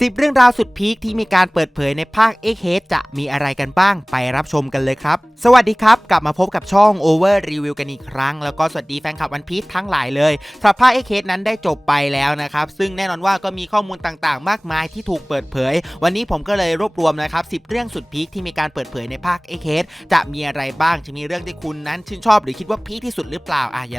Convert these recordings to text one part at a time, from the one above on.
10 เรื่องราวสุดพีคที่มีการเปิดเผยในภาค X h จะมีอะไรกันบ้างไปรับชมกันเลยครับ สวัสดีครับ กลับมาพบกับช่อง Over Review กันอีกครั้ง แล้วก็สวัสดีแฟนคลับวันพี e ทั้งหลายเลยสำหรับภาค X h นั้นได้จบไปแล้วนะครับ ซึ่งแน่นอนว่าก็มีข้อมูลต่างๆ มากมายที่ถูกเปิดเผย วันนี้ผมก็เลยรวบรวมนะครับ10 เรื่องสุดพีคที่มีการเปิดเผยในภาค X h จะมีอะไรบ้างจะมีเรื่องที่คุณนั้นชื่นชอบหรือคิดว่าพีคที่สุดหรือเปล่าอะอย่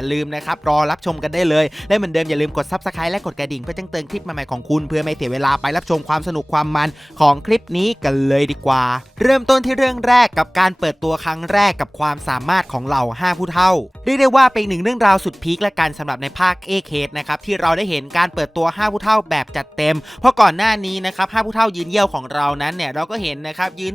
าลืมนะครับรอรับชมกันได้เลยและเหมือนเดิมอย่าลืมกด Subscribe และกดกระดิ่งเพื่อแจ้งเตือนคลิปใหม่ๆของคุณเพื่อไม่เสียเวลาไปรับชมความสนุกความมันของคลิปนี้กันเลยดีกว่า เริ่มต้นที่เรื่องแรกกับการเปิดตัวครั้งแรกกับความสามารถของเหล่า 5 ผู้เฒ่าเรียกได้ว่าเป็นหนึ่งเรื่องราวสุดพีคและกันสำหรับในภาคเอเคสนะครับที่เราได้เห็นการเปิดตัว 5 ผู้เฒ่าแบบจัดเต็ม เพราะก่อนหน้านี้นะครับ5ผู้เฒ่ายืนเยี่ยวของเรานั้นเนี่ยเราก็เห็นนะครับยืน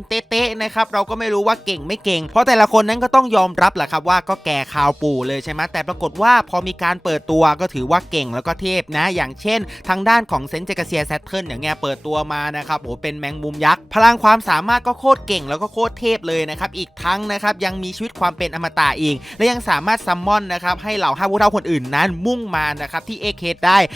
เต๊ะๆนะครับเราก็ไม่รู้ว่าเก่งไม่เก่ง เพราะแต่ละคนนั้นก็ต้องยอมรับแหละครับว่าก็แก่ข่าวปู่เลยใช่ไหมแต่ปรากฏว่าพอมีการเปิดตัวก็ถือว่าเก่งแล้วก็เทพนะ อย่างเช่น ทางด้านของเซนเจกเซียแซทเทิลอย่างเงี้ยเปิดตัวมานะครับโอ้เป็นแมงมุมยักษ์ พลังความสามารถก็โคตรเก่งแล้วก็โคตรเทพเลยนะครับ อีกทั้งนะครับยังมีชีวิตความเป็นอมตะอีก และยังสามารถซัมมอนนะครับให้เหล่าห้าผู้เท่าคนอื่นนั้นมุ่งมานะครับที่เอเคได้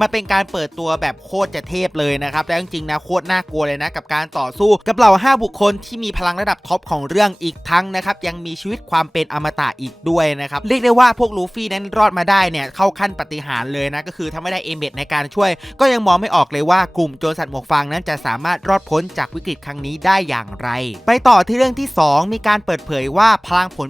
มาเป็นการเปิดตัวแบบโคตรจะเทพเลยนะครับแล้วจริงๆนะโคตรน่ากลัวเลยนะกับการต่อสู้กับเหล่าห้าบุคคลที่มีพลังระดับท็อปของเรื่องอีกทั้งนะครับยังมีชีวิตความเป็นอมตะอีกด้วยนะครับเรียกได้ว่าพวกลูฟี่นั้นรอดมาได้เนี่ยเข้าขั้นปฏิหารย์เลยนะก็คือถ้าไม่ได้เอเมดในการช่วย ก็ยังมองไม่ออกเลยว่ากลุ่มโจรสัตว์หมวกฟางนั้นจะสามารถรอดพ้นจากวิกฤตครั้งนี้ได้อย่างไร ไปต่อที่เรื่องที่ 2 มีการเปิดเผยว่าพลังผล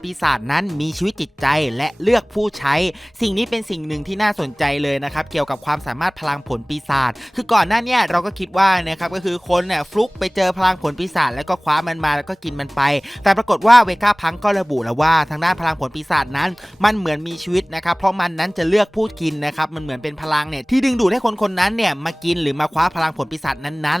ปีศาจนั้นมีชีวิตจิตใจและเลือกผู้ใช้ สิ่งนี้เป็นสิ่งหนึ่งที่น่าสนใจเลยนะครับเกี่ยวกับความสามารถพลังผลปีศาจคือก่อนหน้านี้เราก็คิดว่านะครับก็คือคนเนี่ยฟลุกไปเจอพลังผลปีศาจแล้วก็คว้ามันมาแล้วก็กินมันไป แต่ปรากฏว่าเวก้าพังก็ระบุแล้วว่าทางด้านพลังผลปีศาจนั้น มันเหมือนมีชีวิตนะครับเพราะมันนั้นจะเลือกผู้กินนะครับมันเหมือนเป็นพลังเนี่ยที่ดึงดูดให้คนคนนั้นเนี่ยมากินหรือมาคว้าพลังผลปีศาจนั้น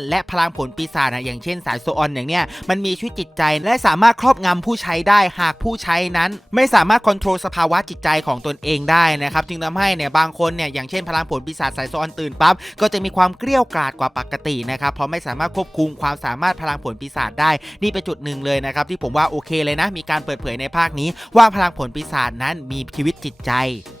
ๆ และพลังผลปีศาจนะอย่างเช่นสายโซออนอย่างเนี้ยมันมีชีวิตจิตใจและสามารถครอบงำผู้ใช้ได้หากผู้ใช้นั้น ไม่สามารถควบคุมสภาวะจิตใจของตนเองได้นะครับจึงทำให้เนี่ยบางคนเนี่ยอย่างเช่นพลังผลปีศาจสายโซออนตื่นปั๊บก็จะมีความเกลี้ยวกราดกว่าปกตินะครับเพราะไม่สามารถควบคุมความสามารถพลังผลปีศาจได้ นี่เป็นจุดหนึ่งเลยนะครับที่ผมว่าโอเคเลยนะ มีการเปิดเผยในภาคนี้ ว่าพลังผลปีศาจนั้นมีชีวิตจิตใจ ไ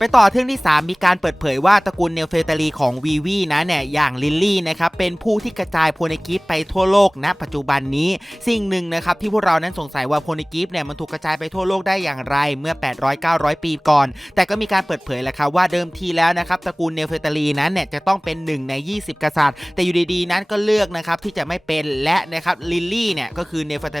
ปต่อเรื่องที่ 3 มีการเปิดเผยว่าตระกูลเนลเฟตาลีของวีวีนะเนี่ยอย่างลิลลี่นะครับเป็นผู้ที่กระจายโพนิกิฟไปทั่วโลกณปัจจุบันนี้สิ่งหนึ่งนะครับที่พวกเรานั้นสงสัยว่าโพนิกิฟเนี่ยมันถูกกระจายไปทั่วโลกได้อย่างไรเมื่อ 800-900 ปีก่อน แต่ก็มีการเปิดเผยแหละครับว่าเดิมทีแล้วนะครับตระกูลเนเฟตาลีนั้นเนี่ยจะต้องเป็นหนึ่งใน 20 กษัตริย์ แต่อยู่ดีๆนั้นก็เลือกนะครับที่จะไม่เป็นและนะครับลิลลี่เนี่ยก็คือเนเฟตา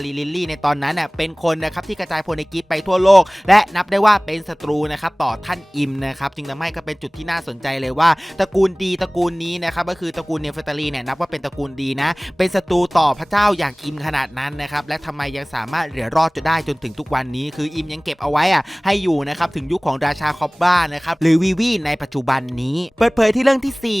ลีลิลลี่ในตอนนั้นเน่ยเป็นคนนะครับที่กระจายโพนิกิฟไปทั่วโลก และนับได้ว่าเป็นศัตรูนะครับต่อท่านอิมนะครับจึงทำให้ก็เป็นจุดที่น่าสนใจเลยว่าตระกูลดีตระกูลนี้นะครับก็คือตระกูลเนเฟตาลีเนี่ยนับว่าเป็นตระกูลดีนะ เป็นศัตรูต่อพระเจ้าอย่างอิมขนาดนั้นนะครับ และทำไมยังสามารถเหลือรอดจนได้จนถึงทุกวันนี้ คืออิมยังเก็บเอาไว้อะให้อยู่นะครับถึงยุคของราชาคอบบ้านะครับหรือวีวีในปัจจุบันนี้ เปิดเผยที่เรื่องที่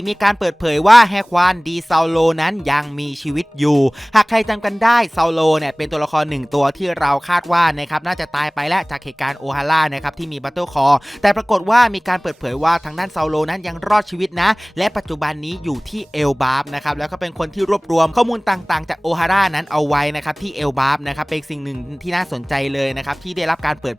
4 มีการเปิดเผยว่าแฮควานดีซาโลนั้นยังมีชีวิตอยู่ หากใครจำกันได้ซาโลเนี่ยเป็นตัวละครหนึ่งตัวที่เราคาดว่านะครับน่าจะตายไปแล้วจากเหตุการณ์โอฮาร่านะครับที่มีบัตเทิลคอแต่ปรากฏว่ามีการเปิดเผยว่าทางด้านซาโลนั้นยังรอดชีวิตนะ และปัจจุบันนี้อยู่ที่เอลบาร์บนะครับแล้วก็เป็นคนที่รวบรวมข้อมูลต่างๆ จากโอฮาร่านั้นเอาไว้นะครับที่เอลบาร์นะครับเป็นสิ่งหนึ่งที่น่าสนใจเลยนะครับที่ได้รับการเปิด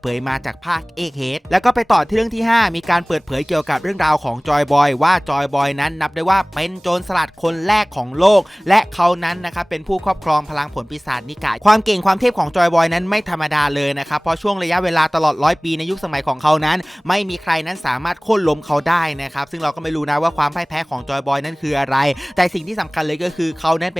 เผยมาจากภาคเอกเฮดแล้วก็ไปต่อที่เรื่องที่ 5 มีการเปิดเผยเกี่ยวกับเรื่องราวของจอยบอยว่าจอยบอยนั้นนับได้ว่าเป็นโจรสลัดคนแรกของโลก และเขานั้นนะครับเป็นผู้ครอบครองพลังผลปีศาจนิกายความเก่งความเทพของจอยบอยนั้นไม่ธรรมดาเลยนะครับเพราะช่วงระยะเวลาตลอดร้อยปีในยุคสมัยของเขานั้น ไม่มีใครนั้นสามารถโค่นล้มเขาได้นะครับซึ่งเราก็ไม่รู้นะว่าความพ่ายแพ้ของจอยบอยนั้นคืออะไร แต่สิ่งที่สำคัญเลยก็คือเขานั้นเ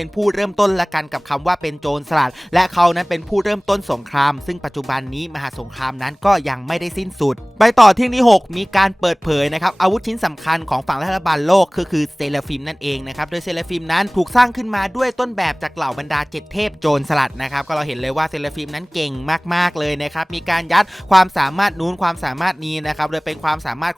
ป็นผู้เริ่มต้นละกันกับคำว่าเป็นโจรสลัด และเขานั้นเป็นผู้เริ่มต้นสงคราม ซึ่งปัจจุบันนี้มหาสงครามนั้นก็ยังไม่ได้สิ้นสุด ไปต่อที่ที่ 6 มีการเปิดเผยนะครับอาวุธชิ้นสำคัญของฝั่งรัฐบาลโลกคือคือเซเลฟิมนั่นเองนะครับโดยเซเลฟิมนั้นถูกสร้างขึ้นมาด้วยต้นแบบจากเหล่าบรรดาเจ็ดเทพโจรสลัดนะครับก็เราเห็นเลยว่าเซเลฟิมนั้นเก่งมากๆเลยนะครับมีการยัดความสามารถนู้นความสามารถนี้นะครับโดยเป็นความสามารถ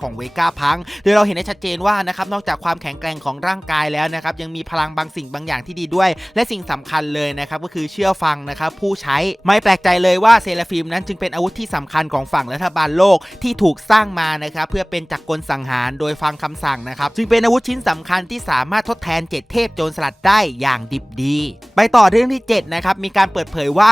ของเวก้าพังโดยเราเห็นได้ชัดเจนว่านะครับนอกจากความแข็งแกร่งของร่างกายแล้วนะครับยังมีพลังบางสิ่งบางอย่างที่ดีด้วย และสิ่งสำคัญเลยนะครับก็คือเชื่อฟังนะครับผู้ใช้ไม่แปลกใจเลยว่าเซเลฟิมนั้นจึงเป็นอาวุธที่สำคัญของฝั่งรัฐบาลโลกที่ถูกสร้างมานะครับเพื่อเป็นจักรกลสังหารโดยฟังคำสั่งนะครับจึงเป็นอาวุธชิ้นสำคัญที่สามารถทดแทนเจ็ดเทพโจรสลัดได้อย่างดิบดี ไปต่อเรื่องที่7นะครับมีการเปิดเผยว่า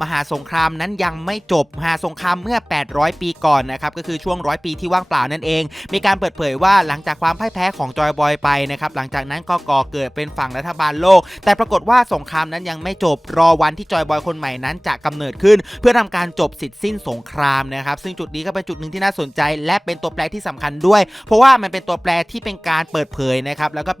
มหาสงครามนั้นยังไม่จบมหาสงครามเมื่อ 800 ปีก่อนนะครับก็คือช่วงร้อยปีที่ว่างเปล่านั่นเอง มีการเปิดเผยว่าหลังจากความพ่ายแพ้ของจอยบอยไปนะครับหลังจากนั้นก็ก่อเกิดเป็นฝั่งรัฐฐบาลโลก แต่ปรากฏว่าสงครามนั้นยังไม่จบรอวันที่จอยบอยคนใหม่นั้นจะกำเนิดขึ้น เพื่อทำการจบสิทธิ์สิ้นสงครามนะครับซึ่งจุดนี้ก็เป็นจุดหนึ่งที่น่าสนใจ และเป็นตัวแปรที่สำคัญด้วย เพราะว่ามันเป็นตัวแปรที่เป็นการเปิดเผยนะครับแล้วก็เ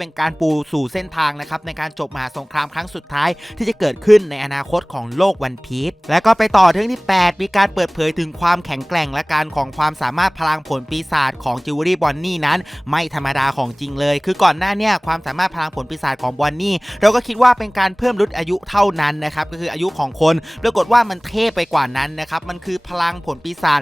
ป็นการปูสู่เส้นทางนะครับในการจบมหาสงครามครั้งสุดท้าย ที่จะเกิดขึ้นในอนาคตของโลกวันพีชและก็ไปต่อเรื่องที่ 8 มีการเปิดเผยถึงความแข็งแกร่งและการของความสามารถพลังผลปีศาจของจิวเวลรี่บอนนี่นั้น ไม่ธรรมดาของจริงเลย คือก่อนหน้าเนี่ยความสามารถพลังผลปีศาจของบอนนี่ เราก็คิดว่าเป็นการเพิ่มลดอายุเท่านั้นนะครับก็คืออายุของคนปรากฏว่ามันเทพไปกว่านั้นนะครับมันคือพลังผลปีศาจ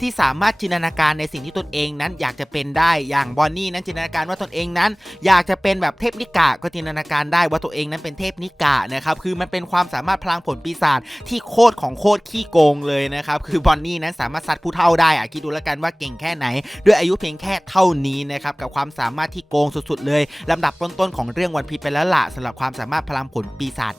ที่สามารถจินตนาการในสิ่งที่ตนเองนั้นอยากจะเป็นได้อย่างบอนนี่นั้นจินตนาการว่าตนเองนั้น อยากจะเป็นแบบเทพนิกะก็จินตนาการได้ว่าตัวเองนั้นเป็นเทพนิกะนะครับคือมันเป็นความสามารถพลังผลปีศาจที่โคตรของโคตรขี้โกงเลยนะครับคือบอนนี่นั้นสามารถซัดผู้เท่าได้อะคิดดูแล้วกันว่าเก่งแค่ไหน ด้วยอายุเพียงแค่เท่านี้นะครับกับความสามารถที่โกงสุดๆ เลยลำดับต้นๆของเรื่องวันพีไปแล้วล่ะสำหรับความสามารถพลังผลปีศาจ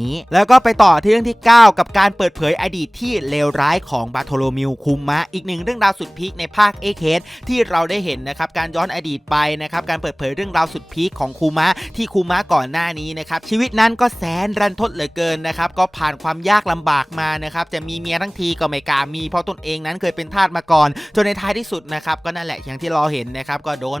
นี้ แล้วก็ไปต่อที่เรื่องที่ 9 กับการเปิดเผยอดีตที่เลวร้ายของบาโทโลมิวคุมะ อีกหนึ่งเรื่องราวสุดพีคในภาคเอเคสที่เราได้เห็นนะครับการย้อนอดีตไปนะครับการเปิดเผยเรื่องราวสุดพีคของคุมะที่คุมะก่อนหน้านี้นะครับชีวิตนั้นก็แสนรันทดเหลือเกินนะครับก็ผ่านความยากลำบากมานะครับจะมีเมียทั้งทีก็ไม่กล้ามีเพราะตนเองนั้นเคยเป็นทาสมาก่อน จนในท้ายที่สุดนะครับก็นั่นแหละอย่างที่เราเห็นนะครับก็โดน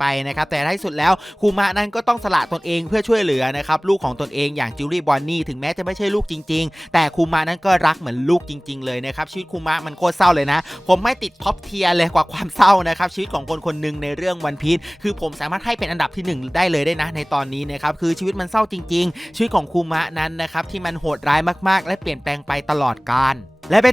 ไปนะครับแต่ท้ายที่สุดแล้วคุมะนั้นก็ต้องสละตนเองเพื่อช่วยเหลือนะครับลูกของตนเองอย่างจิวลี่บอนนี่ถึงแม้จะไม่ใช่ลูกจริง ๆ แต่คูมานั้นก็รักเหมือนลูกจริง ๆ เลยนะครับชีวิตคูมามันโคตรเศร้าเลยนะ ผมไม่ติดท็อปเทียร์เลยกว่าความเศร้านะครับชีวิตของคนคนหนึ่งในเรื่องวันพีชคือผมสามารถให้เป็นอันดับที่หนึ่งได้เลยได้นะ ในตอนนี้นะครับคือชีวิตมันเศร้าจริง ๆ ชีวิตของคูมะนั้นนะครับที่มันโหดร้ายมากๆ และเปลี่ยนแปลงไปตลอดกาล และไป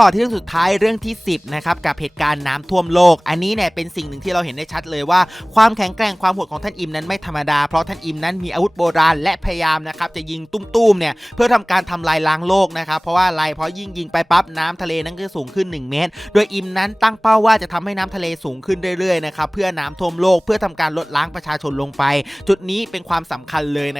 ต่อที่เรื่องสุดท้ายเรื่องที่ 10นะครับกับเหตุการณ์น้ำท่วมโลก อันนี้เนี่ยเป็นสิ่งหนึ่งที่เราเห็นได้ชัดเลยว่า ความแข็งแกร่งความโหดของท่านอิมนั้นไม่ธรรมดา เพราะท่านอิมนั้นมีอาวุธโบราณและพยายามนะครับจะยิงตุ้มๆเนี่ยเพื่อทำการทำลายล้างโลกนะครับเพราะว่าอะไรเพราะยิ่งยิงไปปั๊บน้ำทะเลนั้นก็สูงขึ้น 1 เมตร โดยอิมนั้นตั้งเป้าว่าจะทำให้น้ำทะเลสูงขึ้นเรื่อยๆนะครับเพื่อน้ำท่วมโลกเพื่อทำการลดล้างประชาชนลงไป จุดนี้เป็นความสำคัญเลยน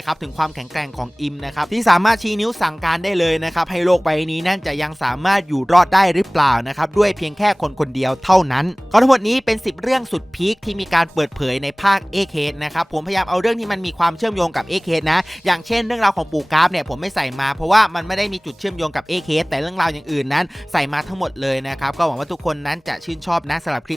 ะครับถึงความแข็งแกร่งของอิมนะครับที่สามารถชี้นิ้วสั่งการได้เลยนะครับให้โลกใบนี้นั่นจะยังสามารถอยู่รอดได้หรือเปล่านะครับด้วยเพียงแค่คนคนเดียวเท่านั้นก็ทั้งหมดนี้เป็น 10 เรื่องสุดพีคที่มีการเปิดเผยในภาคเอเคนะครับผมพยายามเอาเรื่องที่มันมีความเชื่อมโยงกับเอเคนะ อย่างเช่นเรื่องราวของปู่กราฟเนี่ยผมไม่ใส่มาเพราะว่ามันไม่ได้มีจุดเชื่อมโยงกับเอเคแต่เรื่องราวอย่างอื่นนั้น ใส่มาทั้งหมดเลยนะครับก็หวังว่าทุกคนนั้นจะชื่นชอบนะสำหรับคลิ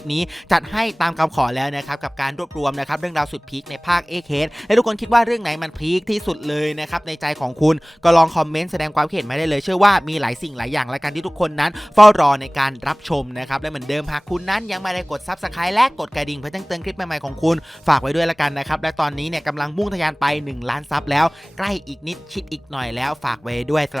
ปนี้จัดให้ตามคำขอแล้วนะครับกับการรวบรวมนะครับเรื่องราวสุดพีคในภาคเอเคและทุกคนคิดว่าเรื่องไหนมันพีคที่สุดเลยนะครับในใจของคุณก็ลองคอมเมนต์แสดงความคิดเห็นมาได้เลย เชื่อว่ามีหลายสิ่งหลายอย่างและการที่ทุกคนนั้นเฝ้ารอในการรับชมนะครับและเหมือนเดิมหากคุณนั้นยังไม่ได้กดซับสไครต์และกดกระดิ่งเพื่อแจ้งเตือนคลิปใหม่ๆของคุณฝากไว้ด้วยละกันนะครับและตอนนี้เนี่ยกำลังมุ่งทะยานไป 1 ล้านซับแล้ว ใกล้อีกนิดชิดอีกหน่อยแล้ว ฝากไว้ด้วยสำห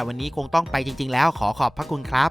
รับวันนี้คงต้องไปจริง ๆ แล้วขอขอบพระคุณครับ